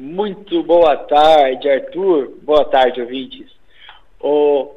Muito boa tarde, Arthur. Boa tarde, ouvintes. O,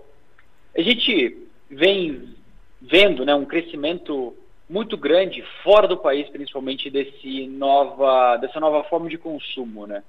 a gente vem vendo né, um crescimento muito grande fora do país, principalmente desse nova, dessa nova forma de consumo. Né?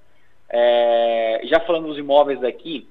É, já falando dos imóveis daqui,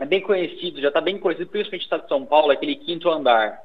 é bem conhecido, já está bem conhecido, principalmente no estado de São Paulo, aquele quinto andar,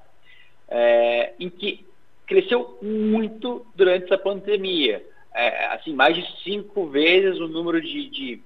é, em que cresceu muito durante essa pandemia é, assim, mais de cinco vezes o número de, de,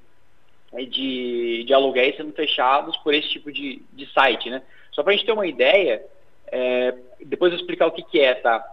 de, de aluguéis sendo fechados por esse tipo de, de site, né? Só para a gente ter uma ideia, é, depois eu explicar o que, que é, tá?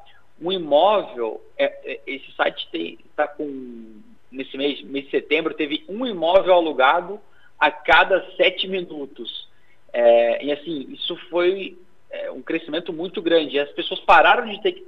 Um imóvel, é, é esse site está com, nesse mês, mês de setembro, teve um imóvel alugado a cada sete minutos. É, e assim, isso foi é, um crescimento muito grande. As pessoas pararam de ter que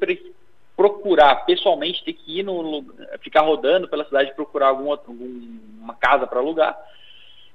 procurar pessoalmente, ter que ir no ficar rodando pela cidade procurar algum outro, alguma casa para alugar.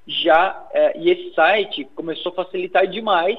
Já é, e esse site começou a facilitar demais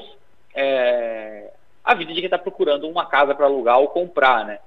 é, a vida de quem está procurando uma casa para alugar ou comprar, né?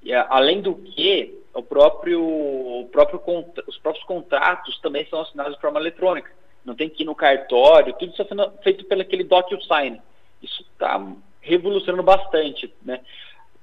E, além do que o próprio, o próprio os próprios contratos também são assinados de forma eletrônica. Não tem que ir no cartório, tudo está sendo feito pelo aquele DocuSign. Isso está revolucionando bastante, né?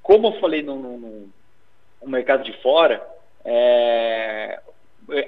Como eu falei no, no, no mercado de fora, é,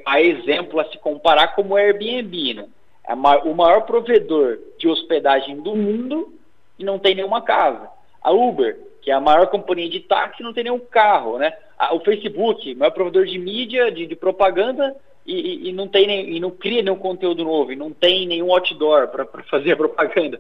a exemplo a se comparar como o Airbnb, né? É o maior provedor de hospedagem do mundo e não tem nenhuma casa. A Uber, que é a maior companhia de táxi, não tem nenhum carro, né? O Facebook, maior provedor de mídia, de, de propaganda e, e, não tem nem, e não cria nenhum conteúdo novo, e não tem nenhum outdoor para fazer a propaganda.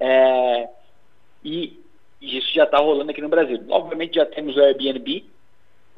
É, e e isso já está rolando aqui no Brasil. Obviamente já temos o Airbnb,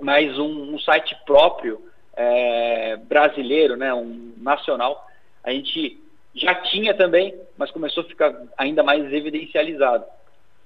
mas um, um site próprio é, brasileiro, né, um nacional, a gente já tinha também, mas começou a ficar ainda mais evidencializado.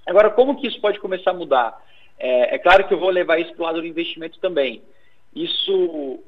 Agora, como que isso pode começar a mudar? É, é claro que eu vou levar isso para o lado do investimento também. Isso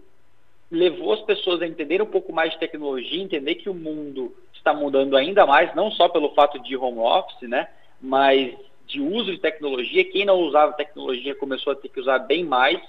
levou as pessoas a entender um pouco mais de tecnologia, entender que o mundo está mudando ainda mais, não só pelo fato de home office, né, mas de uso de tecnologia. Quem não usava tecnologia começou a ter que usar bem mais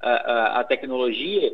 a, a, a tecnologia.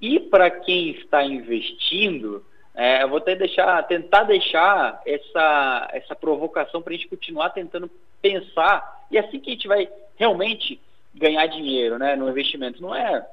E para quem está investindo, é, eu vou até deixar, tentar deixar essa, essa provocação para a gente continuar tentando pensar. E assim que a gente vai realmente ganhar dinheiro né, no investimento. Não é,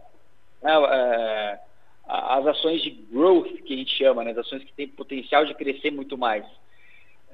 é, é as ações de growth que a gente chama, né, as ações que têm potencial de crescer muito mais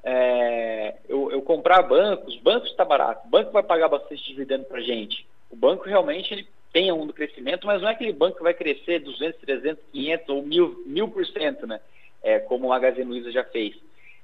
é, eu, eu, comprar bancos, bancos está barato, o banco vai pagar bastante dividendo para gente. O banco realmente ele tem um crescimento, mas não é aquele banco que vai crescer 200, 300, 500 ou mil, mil por cento, né? É, como o Magazine Luiza já fez.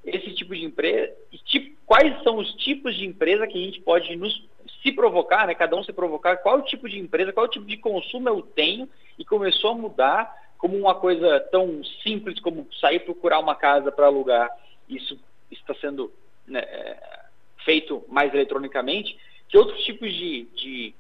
Esse tipo de empresa, tipo, quais são os tipos de empresa que a gente pode nos, se provocar, né? Cada um se provocar, qual tipo de empresa, qual tipo de consumo eu tenho e começou a mudar como uma coisa tão simples como sair procurar uma casa para alugar. Isso está sendo né, é, feito mais eletronicamente, que outros tipos de, de,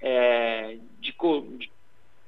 é, de, co, de,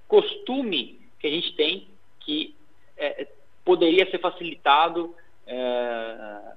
costume que a gente tem que é, poderia ser facilitado é,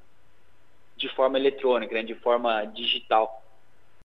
de forma eletrônica, né, de forma digital.